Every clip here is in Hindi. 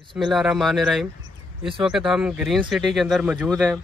रहीम इस वक्त हम ग्रीन सिटी के अंदर मौजूद हैं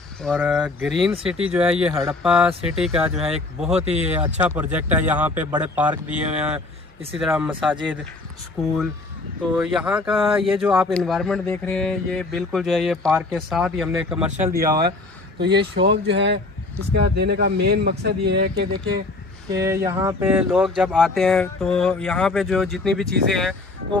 और ग्रीन सिटी जो है, ये हड़प्पा सिटी का जो है, एक बहुत ही अच्छा प्रोजेक्ट है। यहाँ पे बड़े पार्क दिए हुए हैं, इसी तरह मसाजिद, स्कूल। तो यहाँ का ये जो आप इन्वायरमेंट देख रहे हैं, ये बिल्कुल जो है, ये पार्क के साथ ही हमने कमर्शल दिया हुआ है। तो ये शॉप जो है, इसका देने का मेन मकसद ये है कि देखें कि यहाँ पे लोग जब आते हैं तो यहाँ पे जो जितनी भी चीज़ें हैं, वो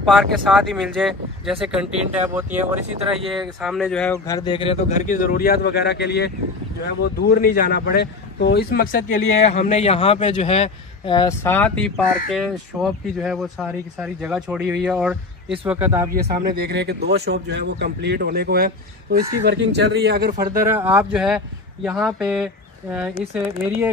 पार्क के साथ ही मिल जाए, जैसे कंटीन टैब होती हैं, और इसी तरह ये सामने जो है वो घर देख रहे हैं तो घर की ज़रूरियात वगैरह के लिए जो है वो दूर नहीं जाना पड़े। तो इस मकसद के लिए हमने यहाँ पे जो है साथ ही पार्क के शॉप की जो है वो सारी की सारी जगह छोड़ी हुई है, और इस वक्त आप ये सामने देख रहे हैं कि दो शॉप जो है वो कंप्लीट होने को है। तो इसकी वर्किंग चल रही है। अगर फर्दर आप जो है यहाँ पे इस एरिया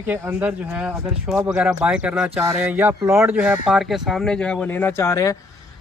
के अंदर जो है, अगर शॉप वगैरह बाय करना चाह रहे हैं या प्लॉट जो है, पार्क के सामने जो है, वो लेना चाह रहे हैं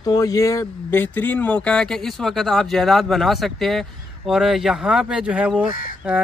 तो ये बेहतरीन मौका है कि इस वक्त आप जायदाद बना सकते हैं। और यहाँ पे जो है वो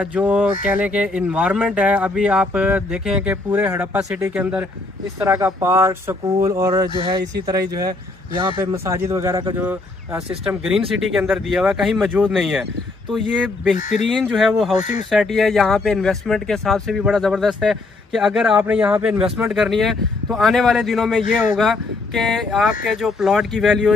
जो कह लें कि इन्वामेंट है, अभी आप देखें कि पूरे हड़प्पा सिटी के अंदर इस तरह का पार्क, स्कूल और जो है, इसी तरह ही जो है, यहाँ पे मसाजिद वगैरह का जो सिस्टम ग्रीन सिटी के अंदर दिया हुआ है, कहीं मौजूद नहीं है। तो ये बेहतरीन जो है वो हाउसिंग सोसाइटी है। यहाँ पे इन्वेस्टमेंट के हिसाब से भी बड़ा ज़बरदस्त है कि अगर आपने यहाँ पे इन्वेस्टमेंट करनी है तो आने वाले दिनों में ये होगा कि आपके जो प्लॉट की वैल्यू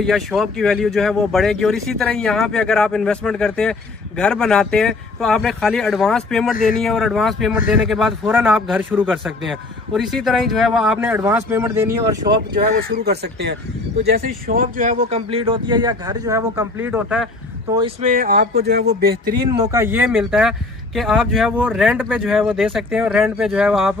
या शॉप की वैल्यू जो है वो बढ़ेगी। और इसी तरह यहाँ पे अगर आप इन्वेस्टमेंट करते हैं, घर बनाते हैं तो आपने खाली एडवांस पेमेंट देनी है और एडवांस पेमेंट देने के बाद फ़ौरन आप घर शुरू कर सकते हैं। और इसी तरह ही जो है वो आपने एडवांस पेमेंट देनी है और शॉप जो है वो शुरू कर सकते हैं। तो जैसे शॉप जो है वो कंप्लीट होती है या घर जो है वो कंप्लीट होता है तो इसमें आपको जो है वो बेहतरीन मौका ये मिलता है कि आप जो है वो रेंट पे जो है वो दे सकते हैं और रेंट पे जो है वो आप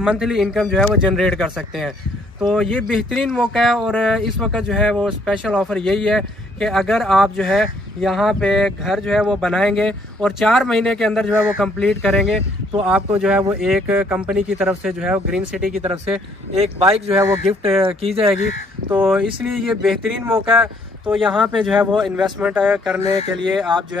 मंथली इनकम जो है वो जनरेट कर सकते हैं तो ये बेहतरीन मौका है और इस वक्त जो है वो स्पेशल ऑफ़र यही है कि अगर आप जो है यहाँ पे घर जो है वो बनाएँगे और चार महीने के अंदर जो है वो कंप्लीट करेंगे तो आपको जो है वो एक कंपनी की तरफ़ से जो है वो ग्रीन सिटी की तरफ़ से एक बाइक जो है वो गिफ्ट की जाएगी तो इसलिए ये बेहतरीन मौका है तो यहाँ पे जो है वो इन्वेस्टमेंट करने के लिए आप जो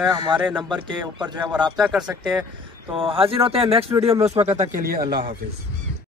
है हमारे नंबर के ऊपर जो है वो रबता कर सकते हैं। तो हाजिर होते हैं नेक्स्ट वीडियो में, उस वक्त तक के लिए अल्लाह हाफिज़।